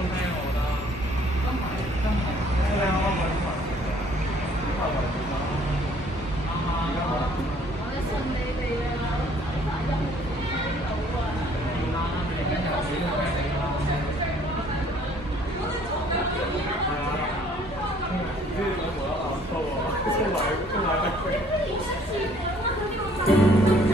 available now.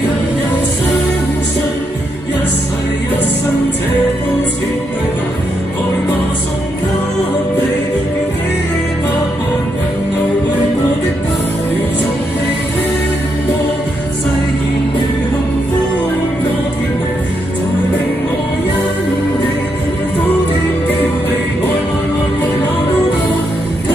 Yeah.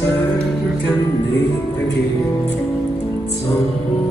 我给你，我都有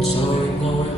区分。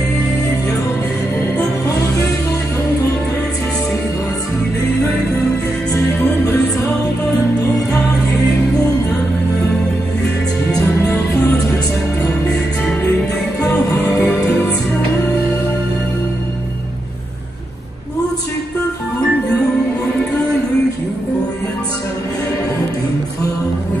Oh.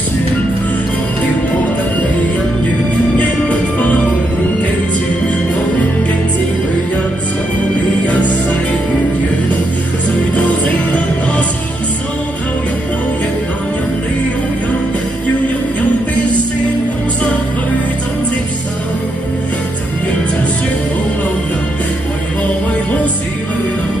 consigo.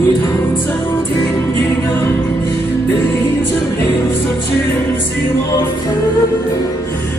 回头走天已暗，你牵出了十寸是和分，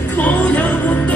可有没到？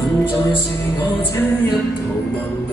困在是我这一头盲牛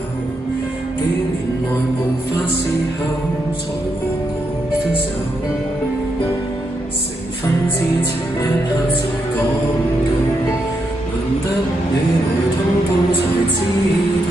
几年来无法思候才和我分手成婚之前一刻。就讲究闻得你来通报才知道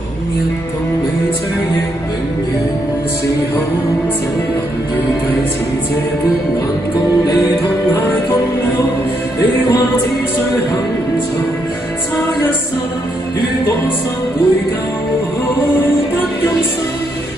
往日共你追忆永远是好怎能预计似这般晚共你同偕共老你话只需肯做差一刹与我失回旧好不甘心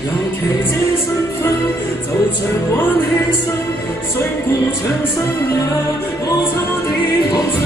尤其这身份就像玩牺牲想过抢生娘我差点讲真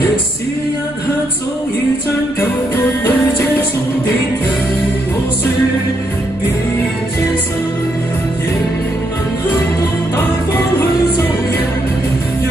历史一刻早已将旧伴侣这送点人我说别天生多大方去做人，若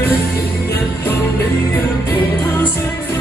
日后你若和他相分，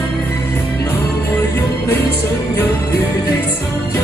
拿来用你想若雨的湿因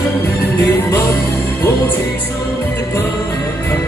怜悯我痴心的不幸。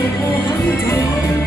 我很丑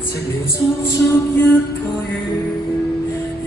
寂寥足足一个月，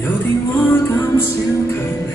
有电话减少距离，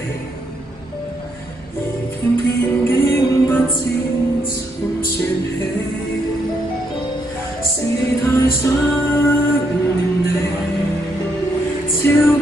而偏偏竟不知从说起，是太想念你，超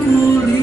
过了。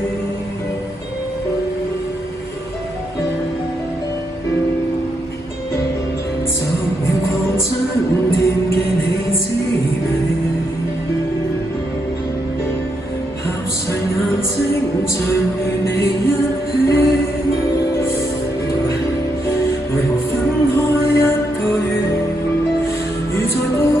You're.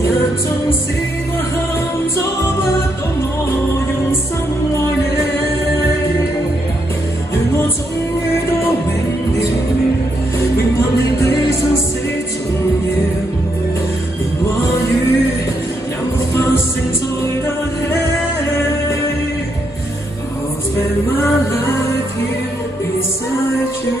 spend my life here beside you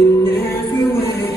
in every way.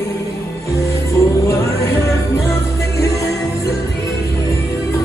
For I have nothing here to leave.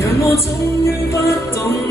若我終於不懂。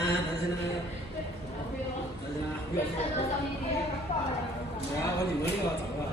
男生呢？男生啊，不要说。我，我女朋友找到了。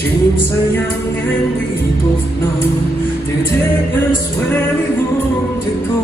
dreams are young and we both know They take us where we want to go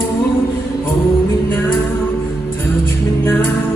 Hold me now, touch me now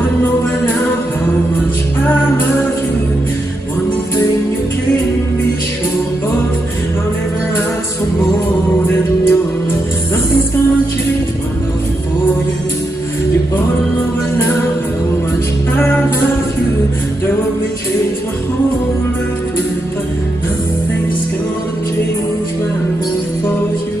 change my whole life, but nothing's gonna change my love for you.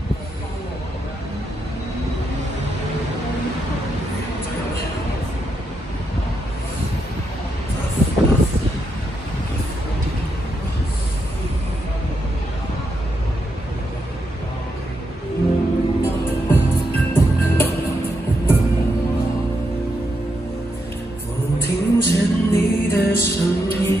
我听见你的声音，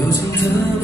又从。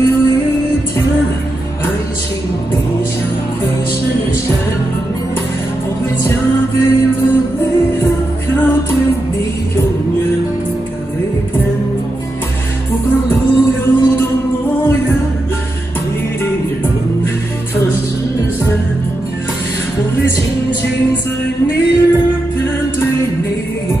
我会轻轻在你耳边对你